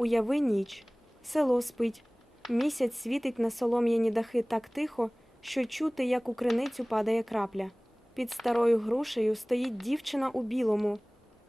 Уяви ніч. Село спить. Місяць світить на солом'яні дахи так тихо, що чути, як у криницю падає крапля. Під старою грушею стоїть дівчина у білому.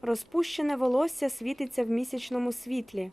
Розпущене волосся світиться в місячному світлі.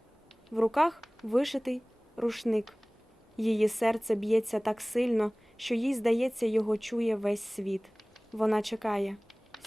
В руках вишитий рушник. Її серце б'ється так сильно, що їй здається, його чує весь світ. Вона чекає.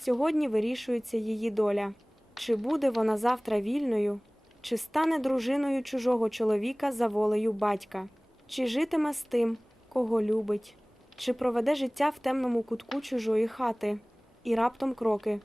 Сьогодні вирішується її доля. Чи буде вона завтра вільною, чи стане дружиною чужого чоловіка за волею батька, чи житиме з тим, кого любить, чи проведе життя в темному кутку чужої хати, і раптом кроки.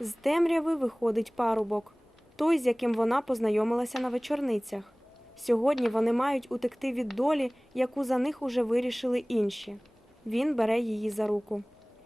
З темряви виходить парубок, той, з яким вона познайомилася на вечорницях. Сьогодні вони мають утекти від долі, яку за них уже вирішили інші. Він бере її за руку.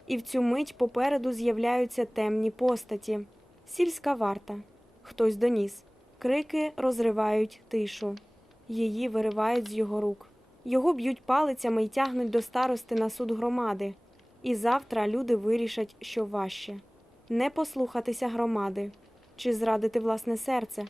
І в цю мить попереду з'являються темні постаті. Сільська варта. Хтось доніс. Крики розривають тишу. Її виривають з його рук. Його б'ють палицями і тягнуть до старости на суд громади. І завтра люди вирішать, що важче не послухатися громади чи зрадити власне серце.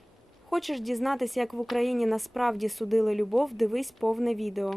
Хочеш дізнатися, як в Україні насправді судили любов, дивись повне відео.